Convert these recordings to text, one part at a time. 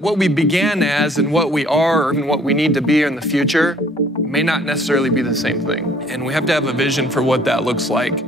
What we began as and what we are and what we need to be in the future may not necessarily be the same thing. And we have to have a vision for what that looks like. You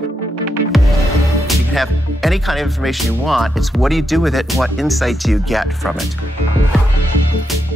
can have any kind of information you want. It's what do you do with it? What insight do you get from it?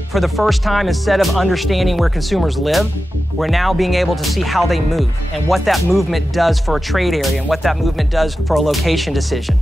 For the first time, instead of understanding where consumers live, we're now being able to see how they move and what that movement does for a trade area and what that movement does for a location decision.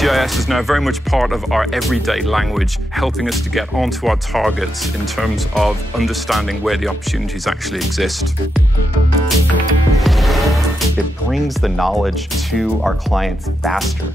GIS is now very much part of our everyday language, helping us to get onto our targets in terms of understanding where the opportunities actually exist. It brings the knowledge to our clients faster.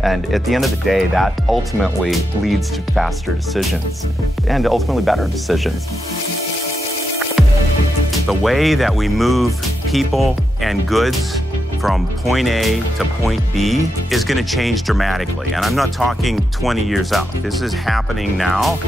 And at the end of the day, that ultimately leads to faster decisions and ultimately better decisions. The way that we move people and goods from point A to point B is going to change dramatically. And I'm not talking 20 years out. This is happening now.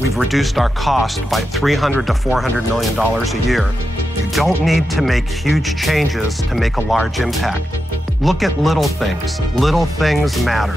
We've reduced our cost by 300 to 400 million dollars a year. You don't need to make huge changes to make a large impact. Look at little things. Little things matter.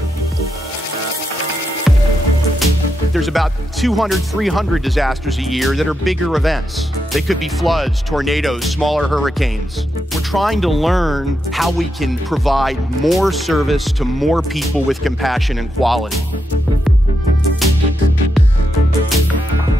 There's about 200, 300 disasters a year that are bigger events. They could be floods, tornadoes, smaller hurricanes. We're trying to learn how we can provide more service to more people with compassion and quality.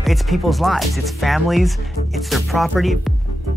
It's people's lives, it's families, it's their property.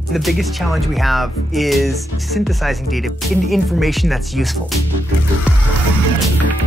The biggest challenge we have is synthesizing data into information that's useful.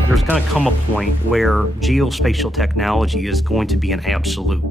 There's going to come a point where geospatial technology is going to be an absolute.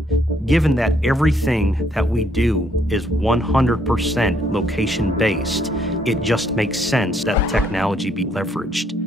Given that everything that we do is 100% location based, it just makes sense that technology be leveraged.